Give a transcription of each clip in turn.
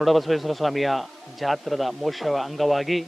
ದೊಡ್ಡಬಸವೇಶ್ವರ ಸ್ವಾಮಿಯ ಜಾತ್ರದ ಮೋಕ್ಷವ ಅಂಗವಾಗಿ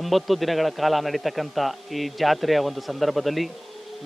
ಒಂಬತ್ತು ದಿನಗಳ ಕಾಲ ನಡೀತಕ್ಕಂಥ ಈ ಜಾತ್ರೆಯ ಒಂದು ಸಂದರ್ಭದಲ್ಲಿ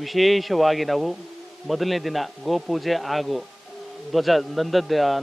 ವಿಶೇಷವಾಗಿ ನಾವು ಮೊದಲನೇ ದಿನ ಗೋಪೂಜೆ ಹಾಗೂ ಧ್ವಜ ನಂದ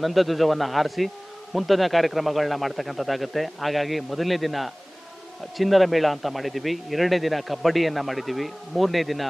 ನಂದಧ್ವಜವನ್ನು ಹಾರಿಸಿ ಮುಂತಾದ ಕಾರ್ಯಕ್ರಮಗಳನ್ನ ಮಾಡ್ತಕ್ಕಂಥದ್ದಾಗುತ್ತೆ. ಹಾಗಾಗಿ ಮೊದಲನೇ ದಿನ ಚಿನ್ನರ ಮೇಳ ಅಂತ ಮಾಡಿದ್ದೀವಿ. ಎರಡನೇ ದಿನ ಕಬಡ್ಡಿಯನ್ನು ಮಾಡಿದ್ದೀವಿ. ಮೂರನೇ ದಿನ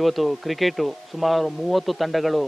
ಇವತ್ತು ಕ್ರಿಕೆಟು ಸುಮಾರು ಮೂವತ್ತು ತಂಡಗಳು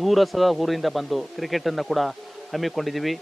ದೂರಸದ ಊರಿಂದ ಬಂದು ಕ್ರಿಕೆಟನ್ನು ಕೂಡ ಹಮ್ಮಿಕೊಂಡಿದ್ದೀವಿ.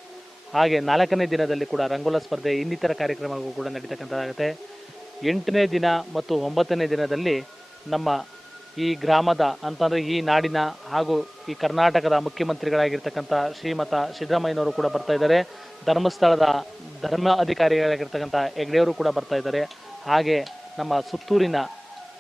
ಹಾಗೆ ನಾಲ್ಕನೇ ದಿನದಲ್ಲಿ ಕೂಡ ರಂಗೋಲ ಸ್ಪರ್ಧೆ ಇನ್ನಿತರ ಕಾರ್ಯಕ್ರಮಗಳು ಕೂಡ ನಡೀತಕ್ಕಂಥದ್ದಾಗುತ್ತೆ. ಎಂಟನೇ ದಿನ ಮತ್ತು ಒಂಬತ್ತನೇ ದಿನದಲ್ಲಿ ನಮ್ಮ ಈ ಗ್ರಾಮದ ಅಂತಂದರೆ ಈ ನಾಡಿನ ಹಾಗೂ ಈ ಕರ್ನಾಟಕದ ಮುಖ್ಯಮಂತ್ರಿಗಳಾಗಿರ್ತಕ್ಕಂಥ ಶ್ರೀಮತ ಸಿದ್ದರಾಮಯ್ಯನವರು ಕೂಡ ಬರ್ತಾ ಇದ್ದಾರೆ. ಧರ್ಮಸ್ಥಳದ ಧರ್ಮ ಅಧಿಕಾರಿಗಳಾಗಿರ್ತಕ್ಕಂಥ ಹೆಗ್ಡೆಯವರು ಕೂಡ ಬರ್ತಾ ಇದ್ದಾರೆ. ಹಾಗೆ ನಮ್ಮ ಸುತ್ತೂರಿನ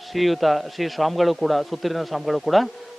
ಶ್ರೀಯುತ ಶ್ರೀ ಸ್ವಾಮಿಗಳು ಕೂಡ ಸುತ್ತೂರಿನ ಸ್ವಾಮಿಗಳು ಕೂಡ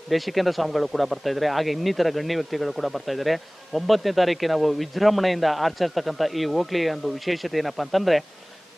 ದೇಶಿಕೇಂದ್ರ ಸ್ವಾಮಿಗಳು ಕೂಡ ಬರ್ತಾ ಇದ್ದಾರೆ. ಹಾಗೆ ಇನ್ನಿತರ ಗಣ್ಯ ವ್ಯಕ್ತಿಗಳು ಕೂಡ ಬರ್ತಾ ಇದ್ದಾರೆ. ಒಂಬತ್ತನೇ ತಾರೀಕಿಗೆ ನಾವು ವಿಜೃಂಭಣೆಯಿಂದ ಆಚರಿಸ್ತಕ್ಕಂಥ ಈ ಓಕ್ಲಿಯ ಒಂದು ವಿಶೇಷತೆ ಏನಪ್ಪ ಅಂತಂದರೆ,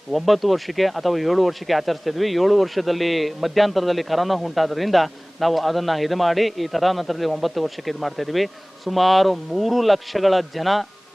ಒಂಬತ್ತು ವರ್ಷಕ್ಕೆ ಅಥವಾ ಏಳು ವರ್ಷಕ್ಕೆ ಆಚರಿಸ್ತಿದ್ವಿ ಏಳು ವರ್ಷದಲ್ಲಿ ಮಧ್ಯಾಂತರದಲ್ಲಿ ಕರೋನಾ ಉಂಟಾದ್ರಿಂದ ನಾವು ಅದನ್ನು ಇದು ಮಾಡಿ ಈ ತದಾನಂತರದಲ್ಲಿ ಒಂಬತ್ತು ವರ್ಷಕ್ಕೆ ಇದು ಮಾಡ್ತಾ ಇದ್ವಿ. ಸುಮಾರು ಮೂರು ಲಕ್ಷಗಳ ಜನ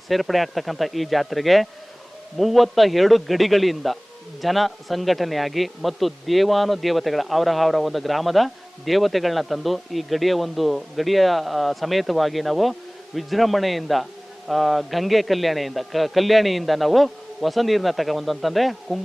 ಸೇರ್ಪಡೆ ಆಗ್ತಕ್ಕಂಥ ಈ ಜಾತ್ರೆಗೆ ಮೂವತ್ತ ಎರಡು ಗಡಿಗಳಿಂದ ಜನ ಸಂಘಟನೆಯಾಗಿ ಮತ್ತು ದೇವಾನು ದೇವತೆಗಳ ಅವರ ಅವರ ಒಂದು ಗ್ರಾಮದ ದೇವತೆಗಳನ್ನ ತಂದು ಈ ಗಡಿಯ ಒಂದು ಗಡಿಯ ಸಮೇತವಾಗಿ ನಾವು ವಿಜೃಂಭಣೆಯಿಂದ ಗಂಗೆ ಕಲ್ಯಾಣಿಯಿಂದ, ಕ, ಕಲ್ಯಾಣಿಯಿಂದ ನಾವು ಹೊಸ ನೀರನ್ನ ತಗೊಬಂದು ಅಂತಂದರೆ ಕುಂ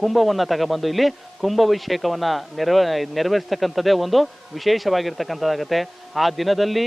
ಕುಂಭವನ್ನು ತಗೊಬಂದು ಇಲ್ಲಿ ಕುಂಭಾಭಿಷೇಕವನ್ನು ನೆರವ, ನೆರವೇರಿಸ್ತಕ್ಕಂಥದ್ದೇ ಒಂದು ವಿಶೇಷವಾಗಿರ್ತಕ್ಕಂಥದ್ದಾಗುತ್ತೆ. ಆ ದಿನದಲ್ಲಿ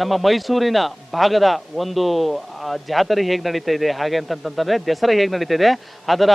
ನಮ್ಮ ಮೈಸೂರಿನ ಭಾಗದ ಒಂದು ಜಾತ್ರೆ ಹೇಗೆ ನಡೀತಾ ಇದೆ, ಹಾಗೆ ಅಂತಂತಂದರೆ ದಸರಾ ಹೇಗೆ ನಡೀತಾ ಇದೆ, ಅದರ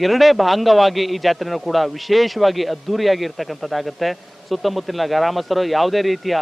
ಎರಡನೇ ಭಾಂಗವಾಗಿ ಈ ಜಾತ್ರೆನೂ ಕೂಡ ವಿಶೇಷವಾಗಿ ಅದ್ಧೂರಿಯಾಗಿ ಇರ್ತಕ್ಕಂಥದ್ದಾಗುತ್ತೆ. ಸುತ್ತಮುತ್ತಲಿನ ಗ್ರಾಮಸ್ಥರು ಯಾವುದೇ ರೀತಿಯ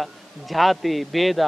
ಜಾತಿ, ಭೇದ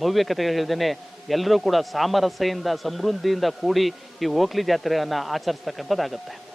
ಭವ್ಯಕತೆಗಳು ಹೇಳ್ದೇನೆ ಎಲ್ಲರೂ ಕೂಡ ಸಾಮರಸ್ಯದಿಂದ, ಸಮೃದ್ಧಿಯಿಂದ ಕೂಡಿ ಈ ಓಕ್ಲಿ ಜಾತ್ರೆಯನ್ನು ಆಚರಿಸ್ತಕ್ಕಂಥದ್ದಾಗುತ್ತೆ.